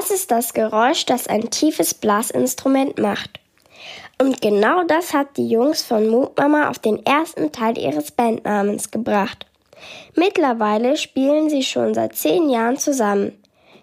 Was ist das Geräusch, das ein tiefes Blasinstrument macht? Und genau das hat die Jungs von Mutmama auf den ersten Teil ihres Bandnamens gebracht. Mittlerweile spielen sie schon seit zehn Jahren zusammen.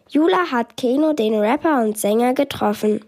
Jula hat Keno, den Rapper und Sänger, getroffen.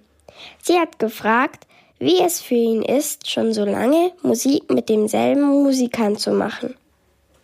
Sie hat gefragt, wie es für ihn ist, schon so lange Musik mit demselben Musikern zu machen.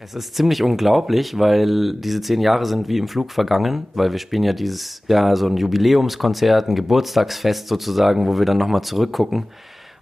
Es ist ziemlich unglaublich, weil diese zehn Jahre sind wie im Flug vergangen, weil wir spielen ja dieses Jahr so ein Jubiläumskonzert, ein Geburtstagsfest sozusagen, wo wir dann nochmal zurückgucken.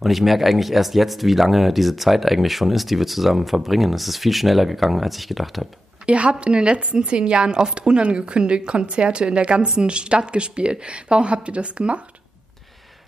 Und ich merke eigentlich erst jetzt, wie lange diese Zeit eigentlich schon ist, die wir zusammen verbringen. Es ist viel schneller gegangen, als ich gedacht habe. Ihr habt in den letzten zehn Jahren oft unangekündigt Konzerte in der ganzen Stadt gespielt. Warum habt ihr das gemacht?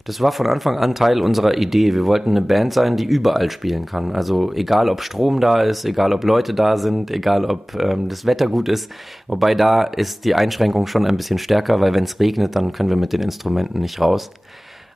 Das war von Anfang an Teil unserer Idee. Wir wollten eine Band sein, die überall spielen kann. Also egal, ob Strom da ist, egal, ob Leute da sind, egal, ob ähm, das Wetter gut ist. Wobei da ist die Einschränkung schon ein bisschen stärker, weil wenn es regnet, dann können wir mit den Instrumenten nicht raus.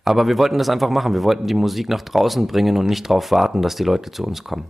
Aber wir wollten das einfach machen. Wir wollten die Musik nach draußen bringen und nicht darauf warten, dass die Leute zu uns kommen.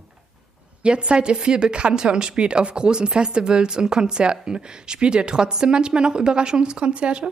Jetzt seid ihr viel bekannter und spielt auf großen Festivals und Konzerten. Spielt ihr trotzdem manchmal noch Überraschungskonzerte?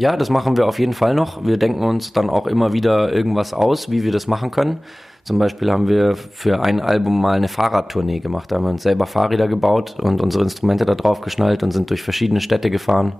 Ja, das machen wir auf jeden Fall noch. Wir denken uns dann auch immer wieder irgendwas aus, wie wir das machen können. Zum Beispiel haben wir für ein Album mal eine Fahrradtournee gemacht. Da haben wir uns selber Fahrräder gebaut und unsere Instrumente da drauf geschnallt und sind durch verschiedene Städte gefahren.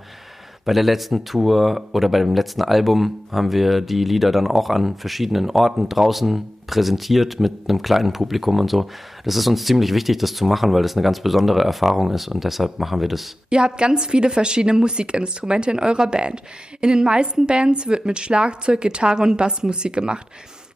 Bei der letzten Tour oder bei dem letzten Album haben wir die Lieder dann auch an verschiedenen Orten draußen präsentiert mit einem kleinen Publikum und so. Das ist uns ziemlich wichtig, das zu machen, weil das eine ganz besondere Erfahrung ist und deshalb machen wir das. Ihr habt ganz viele verschiedene Musikinstrumente in eurer Band. In den meisten Bands wird mit Schlagzeug, Gitarre und Bassmusik gemacht.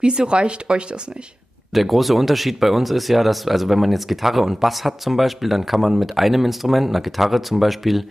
Wieso reicht euch das nicht? Der große Unterschied bei uns ist ja, dass, also wenn man jetzt Gitarre und Bass hat zum Beispiel, dann kann man mit einem Instrument, einer Gitarre zum Beispiel,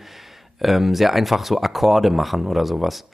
ähm, sehr einfach so Akkorde machen oder sowas.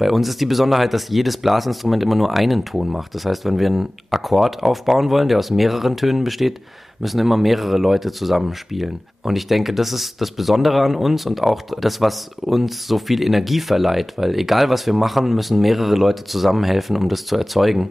Bei uns ist die Besonderheit, dass jedes Blasinstrument immer nur einen Ton macht. Das heißt, wenn wir einen Akkord aufbauen wollen, der aus mehreren Tönen besteht, müssen immer mehrere Leute zusammenspielen. Und ich denke, das ist das Besondere an uns und auch das, was uns so viel Energie verleiht, weil egal was wir machen, müssen mehrere Leute zusammenhelfen, um das zu erzeugen.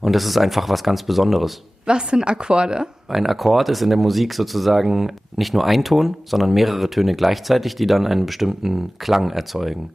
Und das ist einfach was ganz Besonderes. Was sind Akkorde? Ein Akkord ist in der Musik sozusagen nicht nur ein Ton, sondern mehrere Töne gleichzeitig, die dann einen bestimmten Klang erzeugen.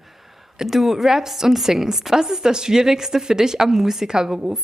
Du rappst und singst. Was ist das Schwierigste für dich am Musikerberuf?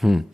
Hm.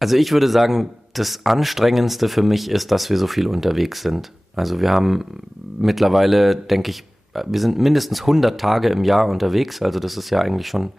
Also ich würde sagen, das Anstrengendste für mich ist, dass wir so viel unterwegs sind. Also wir haben mittlerweile, denke ich, wir sind mindestens 100 Tage im Jahr unterwegs. Also das ist ja eigentlich schon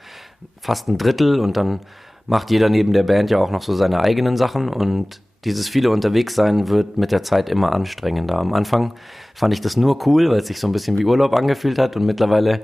fast ein Drittel und dann macht jeder neben der Band ja auch noch so seine eigenen Sachen und dieses viele Unterwegssein wird mit der Zeit immer anstrengender. Am Anfang fand ich das nur cool, weil es sich so ein bisschen wie Urlaub angefühlt hat und mittlerweile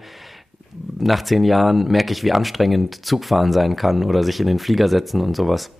nach zehn Jahren merke ich, wie anstrengend Zugfahren sein kann oder sich in den Flieger setzen und sowas.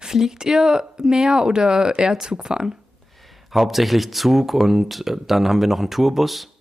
Fliegt ihr mehr oder eher Zugfahren? Hauptsächlich Zug und äh, dann haben wir noch einen Tourbus,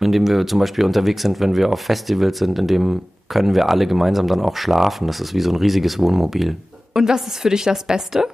in dem wir zum Beispiel unterwegs sind, wenn wir auf Festivals sind, in dem können wir alle gemeinsam dann auch schlafen. Das ist wie so ein riesiges Wohnmobil. Und was ist für dich das Beste?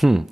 Hm.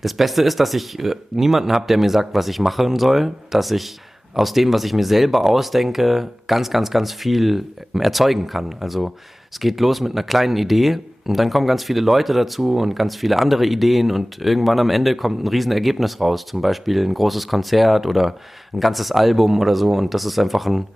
Das Beste ist, dass ich äh, niemanden habe, der mir sagt, was ich machen soll, dass ich aus dem, was ich mir selber ausdenke, ganz, ganz, ganz viel ähm, erzeugen kann. Also es geht los mit einer kleinen Idee und dann kommen ganz viele Leute dazu und ganz viele andere Ideen und irgendwann am Ende kommt ein Riesenergebnis raus. Zum Beispiel ein großes Konzert oder ein ganzes Album oder so und das ist einfach ein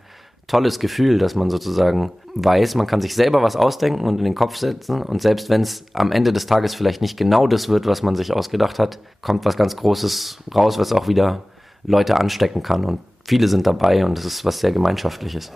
tolles Gefühl, dass man sozusagen weiß, man kann sich selber was ausdenken und in den Kopf setzen und selbst wenn es am Ende des Tages vielleicht nicht genau das wird, was man sich ausgedacht hat, kommt was ganz Großes raus, was auch wieder Leute anstecken kann und viele sind dabei und es ist was sehr Gemeinschaftliches.